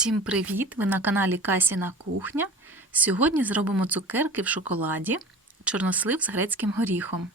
Всім привіт! Ви на каналі Касіна Кухня. Сьогодні зробимо цукерки в шоколаді, чорнослив з грецьким горіхом.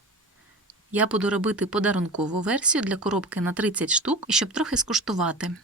Я буду робити подарункову версію для коробки на 30 штук, щоб трохи скуштувати.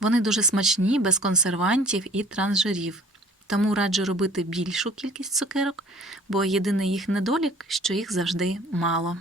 Вони дуже смачні, без консервантів і трансжирів. Тому раджу робити більшу кількість цукерок, бо єдиний їх недолік, що їх завжди мало.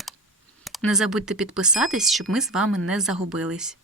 Не забудьте підписатись, щоб ми з вами не загубились.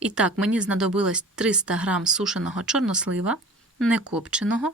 І так, мені знадобилось 300 г сушеного чорнослива, некопченого.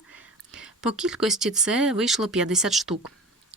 По кількості це вийшло 50 штук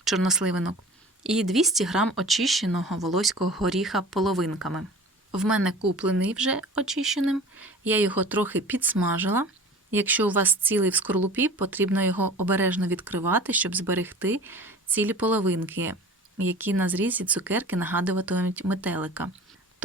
чорносливинок і 200 г очищеного волоського горіха половинками. В мене куплений вже очищеним, я його трохи підсмажила. Якщо у вас цілий в скорлупі, потрібно його обережно відкривати, щоб зберегти цілі половинки, які на зрізі цукерки нагадуватимуть метелика.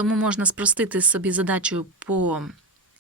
Тому можна спростити собі задачу по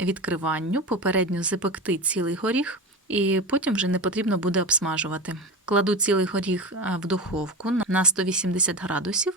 відкриванню, попередньо запекти цілий горіх, і потім вже не потрібно буде обсмажувати. Кладу цілий горіх в духовку на 180 градусів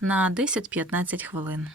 на 10-15 хвилин.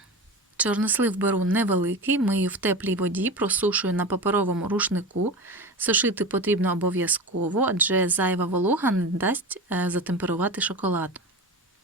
Чорнослив беру невеликий, мию в теплій воді, просушую на паперовому рушнику. Сушити потрібно обов'язково, адже зайва волога не дасть затемперувати шоколад.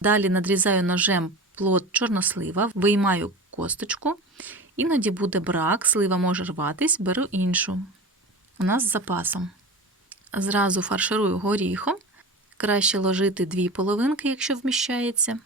Далі надрізаю ножем плод чорнослива, виймаю косточку. Іноді буде брак, слива може рватись, беру іншу. У нас з запасом. Зразу фарширую горіхом. Краще ложити дві половинки, якщо вміщається.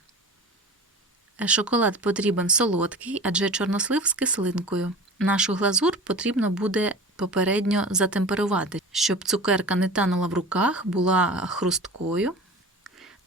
Шоколад потрібен солодкий, адже чорнослив з кислинкою. Нашу глазур потрібно буде попередньо затемперувати, щоб цукерка не танула в руках, була хрусткою.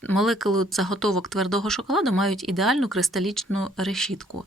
Молекули заготовок твердого шоколаду мають ідеальну кристалічну решітку.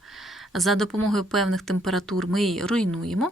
За допомогою певних температур ми її руйнуємо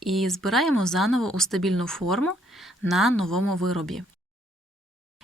і збираємо заново у стабільну форму на новому виробі.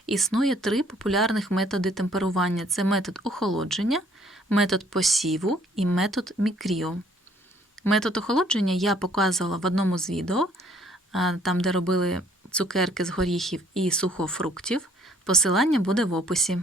Існує три популярних методи темперування: це метод охолодження, метод посіву і метод мікріо. Метод охолодження я показувала в одному з відео, там, де робили цукерки з горіхів і сухофруктів. Посилання буде в описі.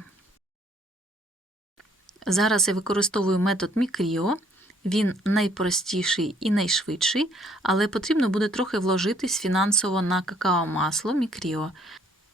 Зараз я використовую метод мікріо. Він найпростіший і найшвидший, але потрібно буде трохи вложитись фінансово на какао-масло мікріо.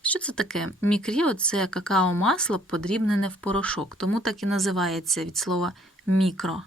Що це таке? Мікріо це какао-масло подрібнене в порошок, тому так і називається від слова мікро.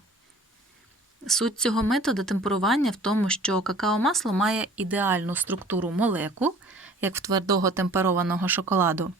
Суть цього методу темперування в тому, що какао-масло має ідеальну структуру молекул, як в твердого темперованого шоколаду.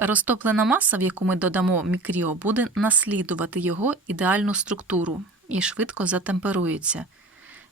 Розтоплена маса, в яку ми додамо мікріо, буде наслідувати його ідеальну структуру і швидко затемперується.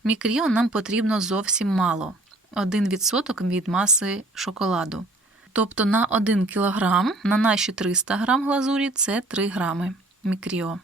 Мікріо нам потрібно зовсім мало 1% від маси шоколаду. Тобто на 1 кг на наші 300 г глазурі це 3 грами мікріо.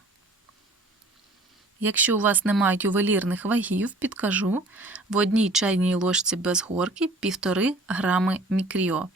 Якщо у вас немає ювелірних вагів, підкажу в одній чайній ложці без горки 1,5 грами мікріо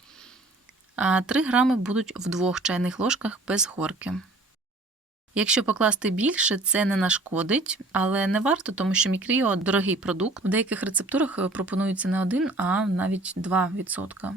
а 3 грами будуть в двох чайних ложках без горки. Якщо покласти більше, це не нашкодить, але не варто, тому що мікріо дорогий продукт. В деяких рецептурах пропонується не 1, а навіть 2%.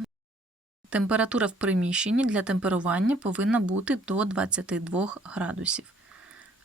Температура в приміщенні для темперування повинна бути до 22 градусів.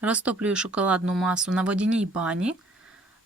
Розтоплюю шоколадну масу на водяній бані,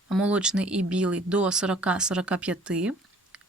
молочний і білий до 40-45,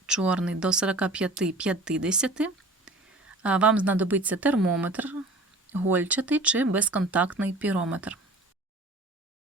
чорний до 45-50 вам знадобиться термометр, гольчатий чи безконтактний пірометр.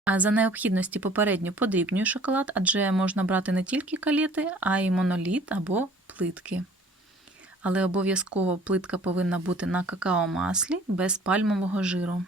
А за необхідності попередньо подрібнюю шоколад, адже можна брати не тільки каліти, а й моноліт або плитки. Але обов'язково плитка повинна бути на какао-маслі без пальмового жиру,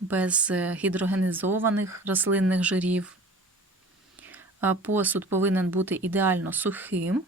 без е, гідрогенізованих рослинних жирів. Посуд повинен бути ідеально сухим.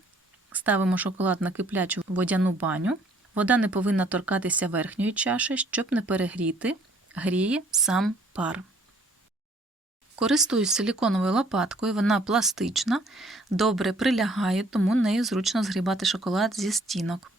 Ставимо шоколад на киплячу водяну баню. Вода не повинна торкатися верхньої чаші, щоб не перегріти, гріє сам пар. Користуюсь силіконовою лопаткою, вона пластична, добре прилягає, тому нею зручно згрібати шоколад зі стінок.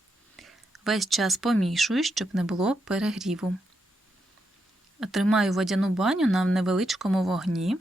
Весь час помішую, щоб не було перегріву. Тримаю водяну баню на невеличкому вогні.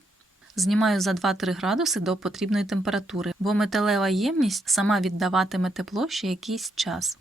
Знімаю за 2-3 градуси до потрібної температури, бо металева ємність сама віддаватиме тепло ще якийсь час.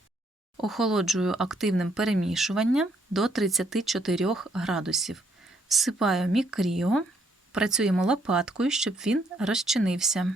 Охолоджую активним перемішуванням до 34 градусів. Всипаю мікріо, працюємо лопаткою, щоб він розчинився.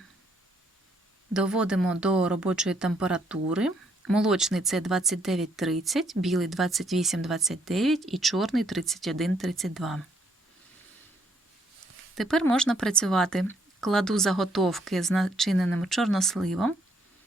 Доводимо до робочої температури. Молочний це 29,30, білий 28,29 і чорний 31,32. Тепер можна працювати. Кладу заготовки з начиненим чорносливом,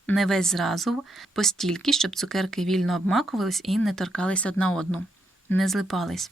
не весь зразу, постільки, щоб цукерки вільно обмакувались і не торкались одна одну, не злипались.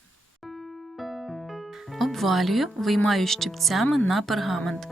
Обвалюю, виймаю щипцями на пергамент.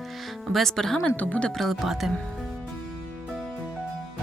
Без пергаменту буде прилипати.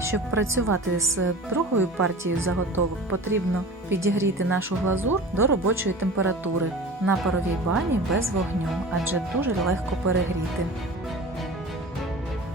Щоб працювати з другою партією заготовок, потрібно підігріти нашу глазур до робочої температури на паровій бані без вогню, адже дуже легко перегріти.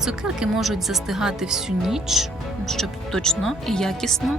Цукерки можуть застигати всю ніч, щоб точно і якісно.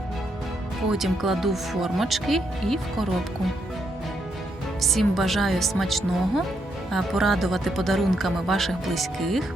Потім кладу в формочки і в коробку. Всім бажаю смачного, порадувати подарунками ваших близьких.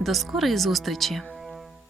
До скорої зустрічі!